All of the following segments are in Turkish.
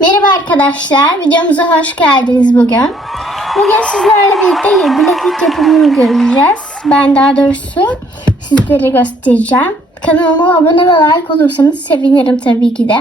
Merhaba arkadaşlar, videomuza hoş geldiniz bugün. Bugün sizlerle birlikte bileklik yapımını göreceğiz. Ben daha doğrusu sizlere göstereceğim. Kanalıma abone ve like olursanız sevinirim tabii ki de.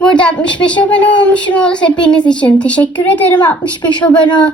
Burada 65 abone olmuşsunuz. Hepiniz için teşekkür ederim 65 abone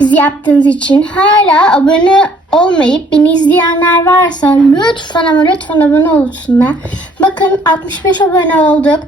bizi yaptığınız için. Hala abone olmayıp beni izleyenler varsa lütfen ama lütfen abone olsunlar. Bakın 65 abone olduk.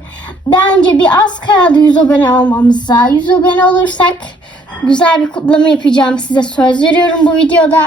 Bence bir az kaldı 100 abone olmamıza. 100 abone olursak güzel bir kutlama yapacağım size söz veriyorum bu videoda.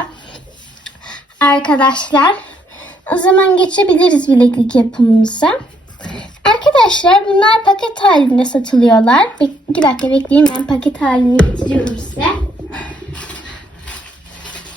Arkadaşlar o zaman geçebiliriz bileklik yapımımıza. Arkadaşlar bunlar paket halinde satılıyorlar. Bir, iki dakika bekleyin ben paket halini getiriyorum size.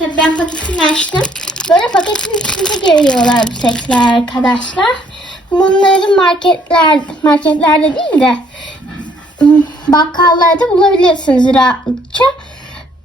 Tabii ben paketini açtım. Böyle paketin içinde geliyorlar bu setler arkadaşlar. Bunları marketler marketlerde değil de ım, bakkallarda bulabilirsiniz rahatlıkça.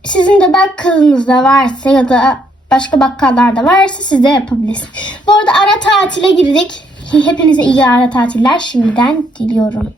Sizin de bakkalınızda varsa ya da başka bakkallarda varsa siz de yapabilirsiniz. Bu arada ara tatile girdik. Hepinize iyi ara tatiller şimdiden diliyorum.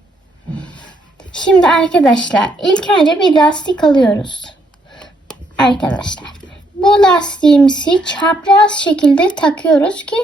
Şimdi arkadaşlar ilk önce bir lastik alıyoruz. Arkadaşlar bu lastiğimizi çapraz şekilde takıyoruz ki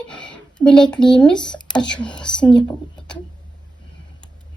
bilekliğimiz açılmasın yapamadım.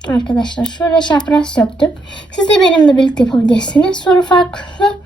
Arkadaşlar şöyle çapraz söktüm. Siz de benimle birlikte yapabilirsiniz. Sonra farklı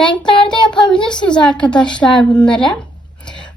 renklerde yapabilirsiniz arkadaşlar bunları.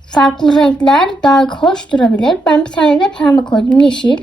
Farklı renkler daha hoş durabilir. Ben bir tane de pembe koydum. Yeşil,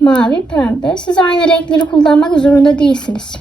mavi, pembe. Siz aynı renkleri kullanmak zorunda değilsiniz.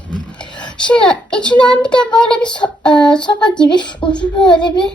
Şimdi içinden bir de böyle bir so- e, sopa gibi ucu böyle bir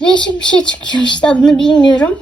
değişik bir şey çıkıyor. İşte adını bilmiyorum.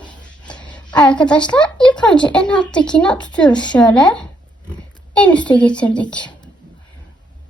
Arkadaşlar ilk önce en alttakini tutuyoruz şöyle. En üste getirdik.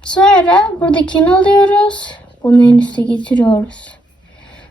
Sonra buradakini alıyoruz. Bunu en üste getiriyoruz.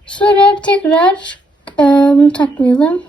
Sonra tekrar e, bunu takmayalım.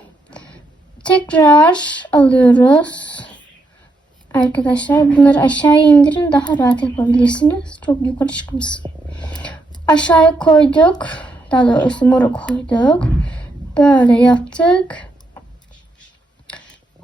Tekrar alıyoruz. Arkadaşlar bunları aşağıya indirin daha rahat yapabilirsiniz. Çok yukarı çıkmasın. Aşağıya koyduk. Daha doğrusu moru koyduk. Böyle yaptık.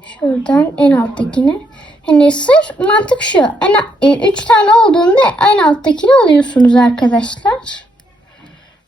Şuradan en alttakini. Hani sırf mantık şu. En, e, üç tane olduğunda en alttakini alıyorsunuz arkadaşlar.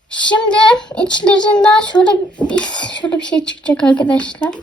Şimdi içlerinden şöyle bir şöyle bir şey çıkacak arkadaşlar.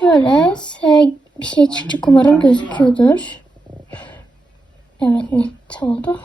Şöyle S bir şey çıkacak umarım gözüküyordur. Evet net oldu.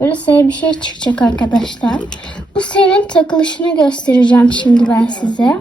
Böyle S bir şey çıkacak arkadaşlar. Bu S'nin takılışını göstereceğim şimdi ben size.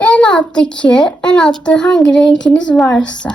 En alttaki, en altta hangi renkiniz varsa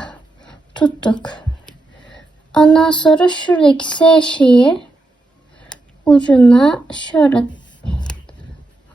tuttuk. Ondan sonra şuradaki S şeyi ucuna şöyle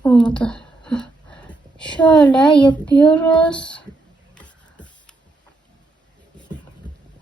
olmadı. Şöyle yapıyoruz.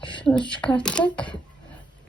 Şunu çıkarttık.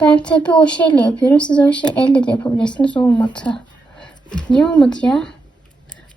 Ben tabi o şeyle yapıyorum. Siz o şey elle de yapabilirsiniz. Olmadı. Niye olmadı ya?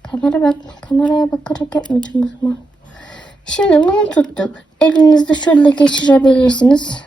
Kamera bak, kameraya bakarak yapmayacağım o zaman. Şimdi bunu tuttuk. Elinizde şöyle geçirebilirsiniz.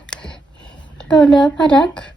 Böyle yaparak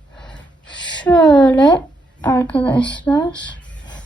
şöyle arkadaşlar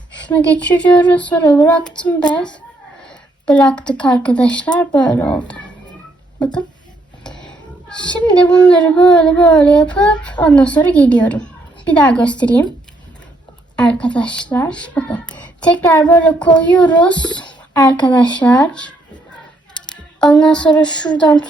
şunu geçiriyoruz. Sonra bıraktım ben. Bıraktık arkadaşlar. Böyle oldu. Bakın. Şimdi bunları böyle böyle yapıp ondan sonra geliyorum. Bir daha göstereyim. Arkadaşlar bakın. Tekrar böyle koyuyoruz arkadaşlar. Ondan sonra şuradan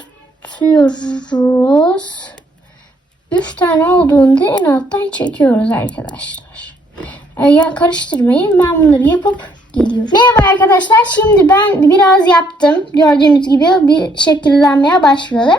tutuyoruz. Üç tane olduğunda en alttan çekiyoruz arkadaşlar. Ee, ya karıştırmayın. Ben bunları yapıp geliyorum. Merhaba arkadaşlar. Şimdi ben biraz yaptım. Gördüğünüz gibi bir şekillenmeye başladı.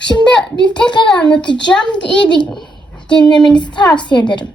Şimdi bir tekrar anlatacağım. İyi din- dinlemenizi tavsiye ederim.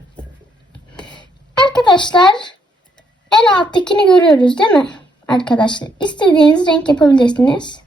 Arkadaşlar en alttakini görüyoruz değil mi? Arkadaşlar istediğiniz renk yapabilirsiniz.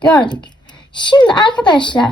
Gördük. Şimdi arkadaşlar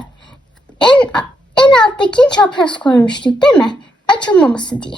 en en alttakini çapraz koymuştuk değil mi? Açılmaması diye.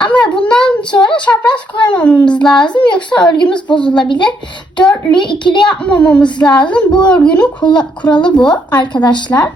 Ama bundan sonra çapraz koymamamız lazım yoksa örgümüz bozulabilir. Dörtlü ikili yapmamamız lazım. Bu örgünün kuralı bu arkadaşlar.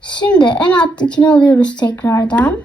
Şimdi en alttakini alıyoruz tekrardan.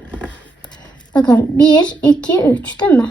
Bakın 1, 2, 3 değil mi?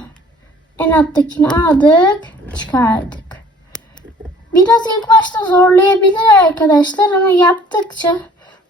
En alttakini aldık, çıkardık. Biraz ilk başta zorlayabilir arkadaşlar ama yaptıkça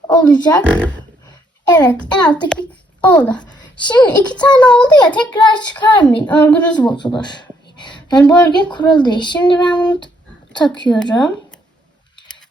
olacak. Evet en alttaki oldu. Şimdi iki tane oldu ya tekrar çıkarmayın. Örgünüz bozulur. Yani bu örgü kurulu değil. Şimdi ben bunu takıyorum.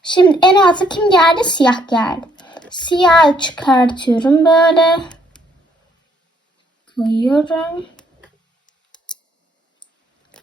Şimdi en alta kim geldi? Siyah geldi. Siyah çıkartıyorum böyle. Koyuyorum.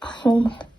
Ah, olmadı.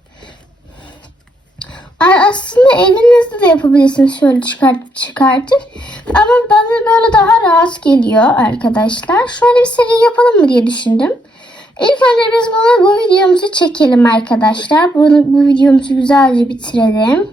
Aslında elinizde de yapabilirsiniz şöyle çıkart çıkartıp. Ama bana böyle daha rahat geliyor arkadaşlar. Şöyle bir seri yapalım mı diye düşündüm. İlk önce biz bunu bu videomuzu çekelim arkadaşlar. Bunu, bu videomuzu güzelce bitirelim.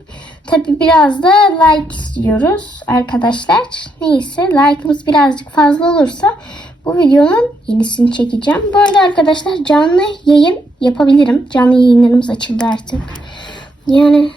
Tabi biraz da like istiyoruz arkadaşlar. Neyse like'ımız birazcık fazla olursa bu videonun yenisini çekeceğim. Bu arada arkadaşlar canlı yayın yapabilirim. Canlı yayınlarımız açıldı artık. Yani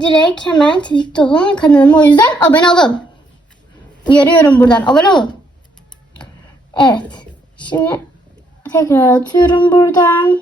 direkt hemen tetikte olun kanalıma o yüzden abone olun. Uyarıyorum buradan abone olun. Evet. Şimdi tekrar atıyorum buradan.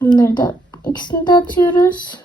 Bunları da ikisini de atıyoruz.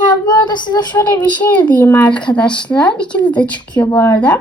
Ya bu arada size şöyle bir şey diyeyim arkadaşlar. İkili de çıkıyor bu arada.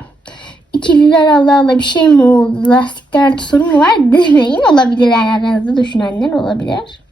İkililer Allah Allah bir şey mi oldu? Lastiklerde sorun mu var demeyin. Olabilir yani aranızda düşünenler olabilir.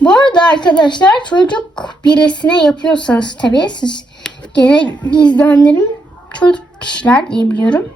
Bu arada arkadaşlar çocuk birisine yapıyorsanız tabii siz gene izleyenlerin çocuk kişiler diyebiliyorum.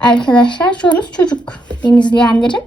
Arkadaşlar çoğunuz çocuk benim izleyenlerin.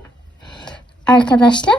Arkadaşlar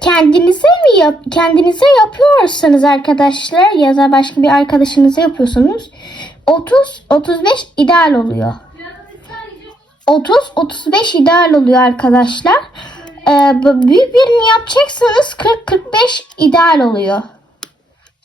kendinize mi yap kendinize yapıyorsanız arkadaşlar ya da başka bir arkadaşınıza yapıyorsanız 30 35 ideal oluyor. 30 35 ideal oluyor arkadaşlar. Bu büyük birini yapacaksanız 40 45 ideal oluyor.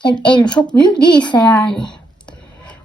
Tabii el çok büyük değilse yani.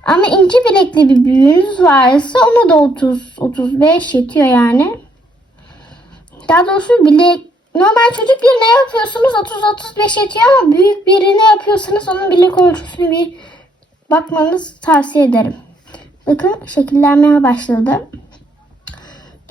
Ama ince bilekli bir büyüğünüz varsa ona da 30 35 yetiyor yani. Daha doğrusu bilek normal çocuk birine yapıyorsunuz 30-35 yetiyor ama büyük birine yapıyorsanız onun bilek ölçüsünü bir bakmanızı tavsiye ederim. Bakın şekillenmeye başladı.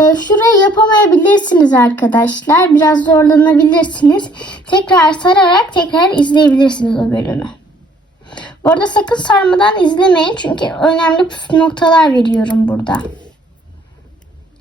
Ee, şurayı yapamayabilirsiniz arkadaşlar. Biraz zorlanabilirsiniz. Tekrar sararak tekrar izleyebilirsiniz o bölümü. Bu arada sakın sarmadan izlemeyin. Çünkü önemli püf noktalar veriyorum burada.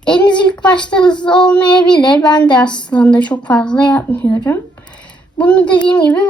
Eliniz ilk başta hızlı olmayabilir. Ben de aslında çok fazla yapmıyorum. Bunu dediğim gibi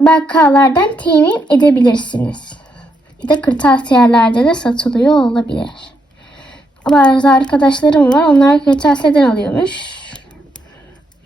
bakkallardan temin edebilirsiniz. Ya da kırtasiyelerde de satılıyor olabilir. Bazı arkadaşlarım var. Onlar kırtasiyeden alıyormuş.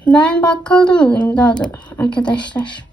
Ben bakkaldan alıyorum daha doğrusu arkadaşlar.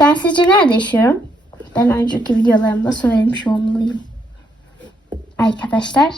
Ben sizce nerede yaşıyorum? Ben önceki videolarımda söylemiş olmalıyım. Arkadaşlar.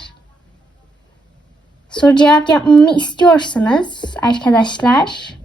Soru cevap yapmamı istiyorsanız arkadaşlar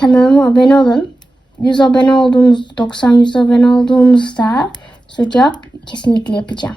kanalıma abone olun. 100 abone olduğumuzda 90-100 abone olduğumuzda soru cevap kesinlikle yapacağım.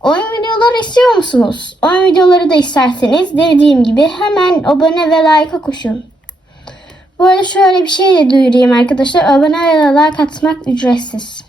Oyun videoları istiyor musunuz? Oyun videoları da isterseniz dediğim gibi hemen abone ve like'a koşun. Bu arada şöyle bir şey de duyurayım arkadaşlar. Abone ve like atmak ücretsiz.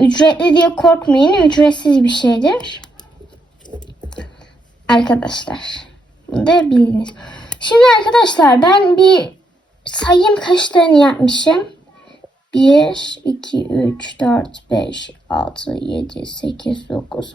Ücretli diye korkmayın. Ücretsiz bir şeydir. Arkadaşlar. Bunu da biliniz. Şimdi arkadaşlar ben bir sayayım kaç tane yapmışım. 1, 2, 3, 4, 5, 6, 7, 8, 9,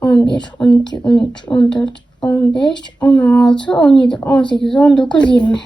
10, 11, 12, 13, 14, 15, 16, 17, 18, 19, 20.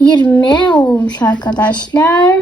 20 olmuş arkadaşlar.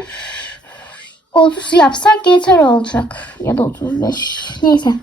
30 yapsak yeter olacak. Ya da 35. Neyse.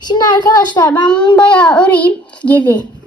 Şimdi arkadaşlar ben bunu bayağı öreyim. Geleyim.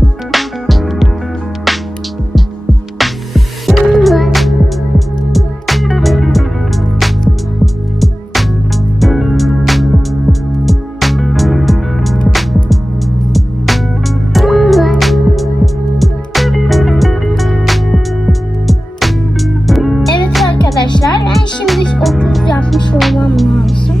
arkadaşlar. Ben şimdi o kız yapmış olmam lazım.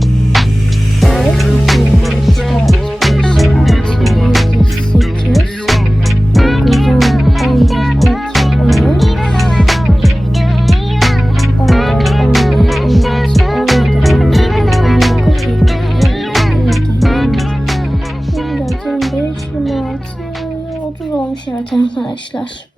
olmuş evet arkadaşlar.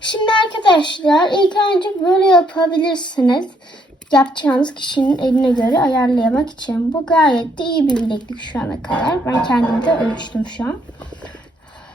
Şimdi arkadaşlar ilk önce böyle yapabilirsiniz. Yapacağınız kişinin eline göre ayarlayamak için. Bu gayet de iyi bir bileklik şu ana kadar. Ben kendim de ölçtüm şu an.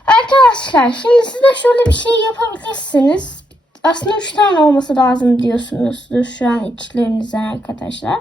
Arkadaşlar şimdi siz de şöyle bir şey yapabilirsiniz. Aslında 3 tane olması lazım diyorsunuzdur şu an içlerinizden arkadaşlar.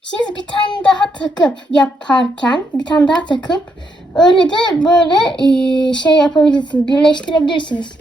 Siz bir tane daha takıp yaparken bir tane daha takıp öyle de böyle şey yapabilirsiniz. Birleştirebilirsiniz.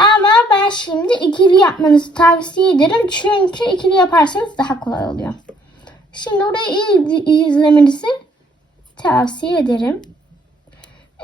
Ama ben şimdi ikili yapmanızı tavsiye ederim. Çünkü ikili yaparsanız daha kolay oluyor. Şimdi orayı iyi, izlemenizi tavsiye ederim.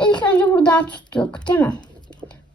İlk önce buradan tuttuk değil mi?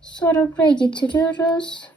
Sonra buraya getiriyoruz.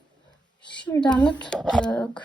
Şuradan da tuttuk.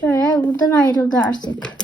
Şöyle buradan ayrıldı artık.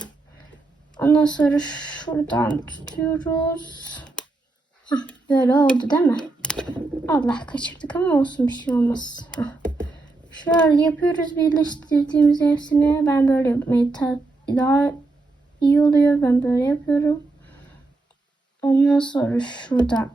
Ondan sonra şuradan tutuyoruz. Hah, böyle oldu değil mi? Allah kaçırdık ama olsun bir şey olmaz. Hah. Şöyle yapıyoruz birleştirdiğimiz hepsini. Ben böyle yapmayı daha iyi oluyor. Ben böyle yapıyorum. Ondan sonra şuradan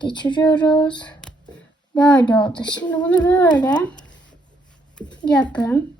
geçiriyoruz. Böyle oldu. Şimdi bunu böyle yapın.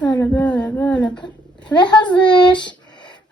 Böyle böyle böyle yapın. Ve hazır.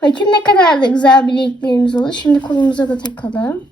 Bakın ne kadar da güzel bileklerimiz oldu. Şimdi kolumuza da takalım.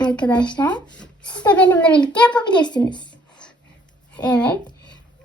Arkadaşlar siz de benimle birlikte yapabilirsiniz. Evet.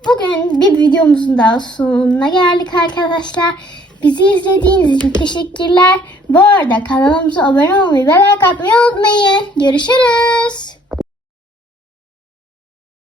Bugün bir videomuzun daha sonuna geldik arkadaşlar. Bizi izlediğiniz için teşekkürler. Bu arada kanalımıza abone olmayı ve like atmayı unutmayın. Görüşürüz.